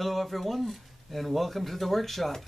Hello everyone and welcome to the workshop.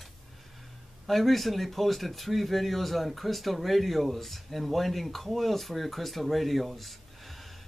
I recently posted three videos on crystal radios and winding coils for your crystal radios.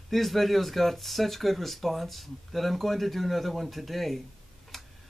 These videos got such good response that I'm going to do another one today.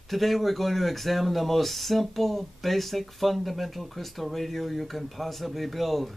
Today we're going to examine the most simple, basic, fundamental crystal radio you can possibly build.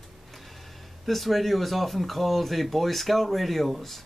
This radio is often called the Boy Scout radios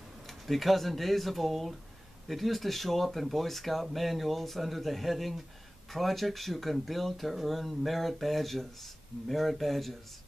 because in days of old it used to show up in Boy Scout manuals under the heading Projects You Can Build to Earn Merit Badges. Merit Badges.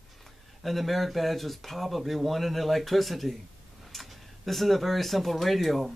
And the merit badge was probably one in electricity. This is a very simple radio.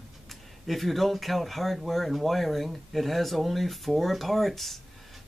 If you don't count hardware and wiring, it has only four parts.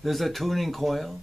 There's a tuning coil.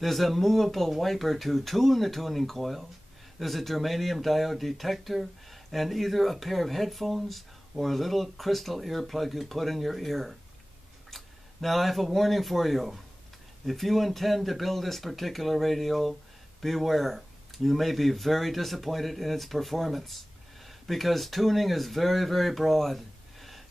There's a movable wiper to tune the tuning coil. There's a germanium diode detector and either a pair of headphones or a little crystal earplug you put in your ear. Now I have a warning for you. If you intend to build this particular radio, beware. You may be very disappointed in its performance because tuning is very, very broad.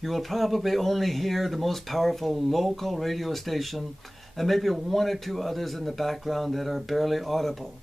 You will probably only hear the most powerful local radio station and maybe one or two others in the background that are barely audible.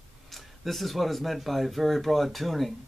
This is what is meant by very broad tuning.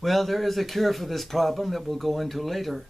Well, there is a cure for this problem that we'll go into later.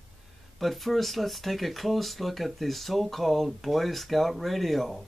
But first, let's take a close look at the so-called Boy Scout radio.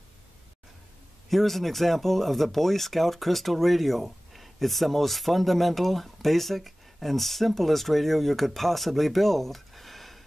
Here's an example of the Boy Scout Crystal Radio. It's the most fundamental, basic, and simplest radio you could possibly build.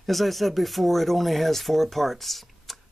As I said before, it only has four parts.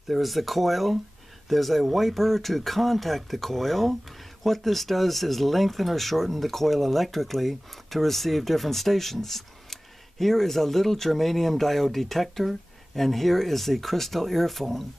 There is the coil, there's a wiper to contact the coil, what this does is lengthen or shorten the coil electrically to receive different stations. Here is a little germanium diode detector, and here is the crystal earphone.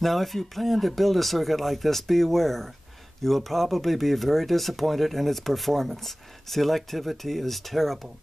Now, if you plan to build a circuit like this, beware. You will probably be very disappointed in its performance. Selectivity is terrible.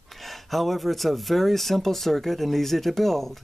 However, it's a very simple circuit and easy to build.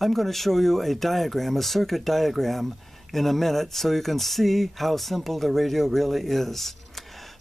I'm going to show you a diagram, a circuit diagram, in a minute so you can see how simple the radio really is.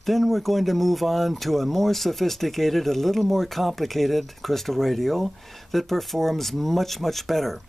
Then we're going to move on to a more sophisticated, a little more complicated crystal radio that performs much, much better.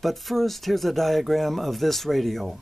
But first, here's a diagram of this radio.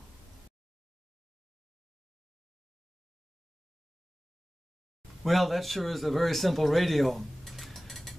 Well, that sure is a very simple radio.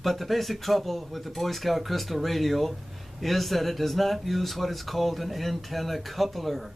But the basic trouble with the Boy Scout crystal radio is that it does not use what is called an antenna coupler.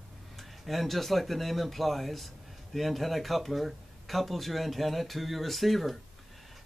And just like the name implies, the antenna coupler couples your antenna to your receiver.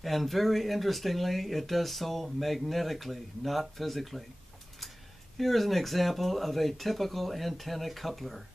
And very interestingly, it does so magnetically, not physically. Here is an example of a typical antenna coupler.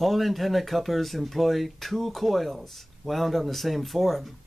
All antenna couplers employ two coils wound on the same form.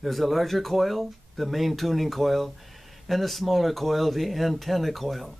There's a larger coil, the main tuning coil, and a smaller coil, the antenna coil.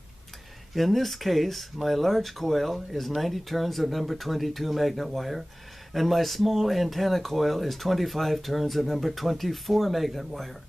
In this case, my large coil is 90 turns of number 22 magnet wire, and my small antenna coil is 25 turns of number 24 magnet wire,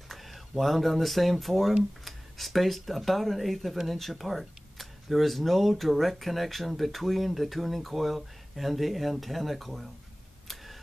wound on the same form, spaced about an eighth of an inch apart. There is no direct connection between the tuning coil and the antenna coil.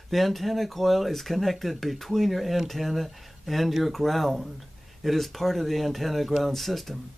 The antenna coil is connected between your antenna and your ground. It is part of the antenna ground system.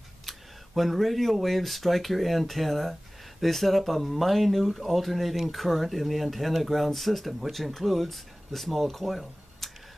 When radio waves strike your antenna, they set up a minute alternating current in the antenna ground system, which includes the small coil.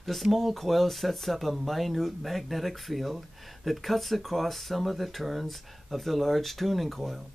The small coil sets up a minute magnetic field that cuts across some of the turns of the large tuning coil.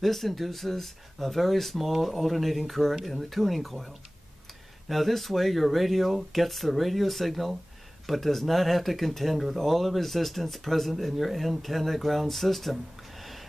This induces a very small alternating current in the tuning coil. Now this way your radio gets the radio signal but does not have to contend with all the resistance present in your antenna ground system.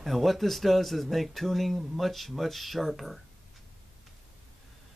And what this does is make tuning much, much sharper.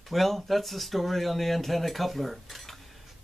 Well, that's the story on the antenna coupler.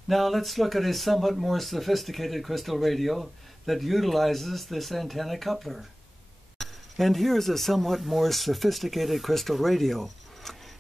Now let's look at a somewhat more sophisticated crystal radio that utilizes this antenna coupler. And here's a somewhat more sophisticated crystal radio.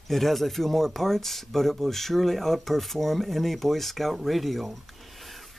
It has a few more parts, but it will surely outperform any Boy Scout radio.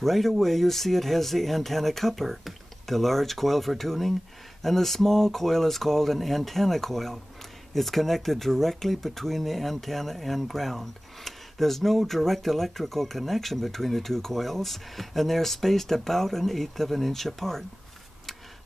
Right away you see it has the antenna coupler, the large coil for tuning, and the small coil is called an antenna coil. It's connected directly between the antenna and ground. There's no direct electrical connection between the two coils, and they're spaced about an eighth of an inch apart.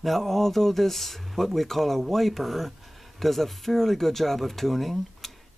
Now, although this, what we call a wiper, does a fairly good job of tuning,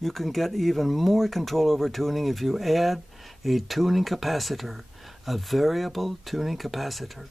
you can get even more control over tuning if you add a tuning capacitor, a variable tuning capacitor.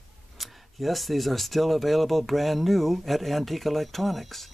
Yes, these are still available brand new at Antique Electronics.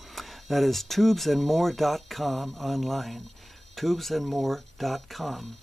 That is tubesandmore.com online. Tubesandmore.com.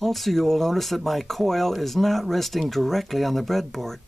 Also, you will notice that my coil is not resting directly on the breadboard.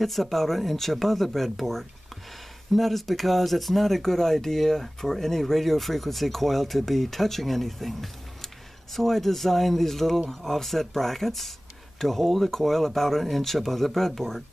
It's about an inch above the breadboard. And that is because it's not a good idea for any radio frequency coil to be touching anything. So I designed these little offset brackets to hold the coil about an inch above the breadboard.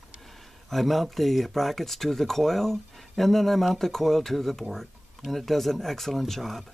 I mount the brackets to the coil and then I mount the coil to the board and it does an excellent job.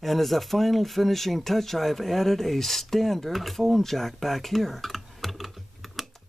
And as a final finishing touch, I've added a standard phone jack back here.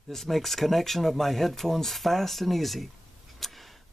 This makes connection of my headphones fast and easy.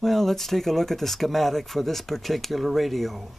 Well, let's take a look at the schematic for this particular radio.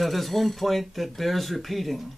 Now there's one point that bears repeating.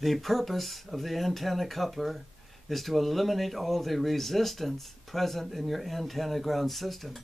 The purpose of the antenna coupler is to eliminate all the resistance present in your antenna ground system.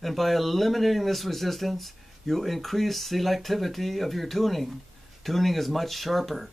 And by eliminating this resistance, you increase selectivity of your tuning. Tuning is much sharper.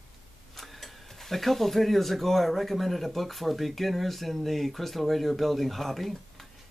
A couple videos ago, I recommended a book for beginners in the crystal radio building hobby.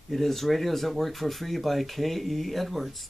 It is Radios That Work for Free by K.E. Edwards.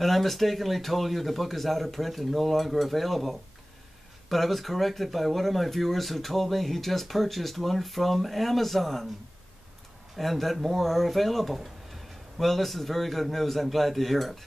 And I mistakenly told you the book is out of print and no longer available. But I was corrected by one of my viewers who told me he just purchased one from Amazon and that more are available. Well, this is very good news. I'm glad to hear it.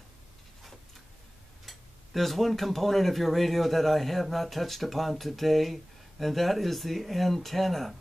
There's one component of your radio that I have not touched upon today, and that is the antenna.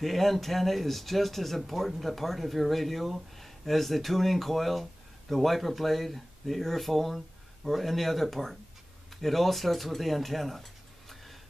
The antenna is just as important a part of your radio as the tuning coil, the wiper blade, the earphone, or any other part. It all starts with the antenna.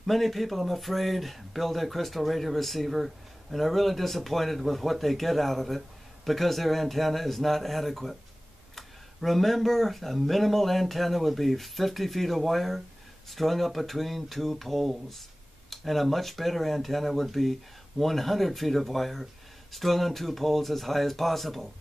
Many people, I'm afraid, build a crystal radio receiver and are really disappointed with what they get out of it because their antenna is not adequate. Remember, a minimal antenna would be 50 feet of wire strung up between two poles. And a much better antenna would be 100 feet of wire strung on two poles as high as possible.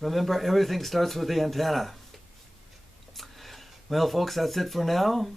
Remember, everything starts with the antenna. Well, folks, that's it for now.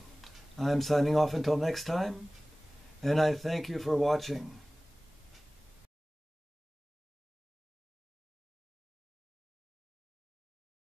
I'm signing off until next time, and I thank you for watching.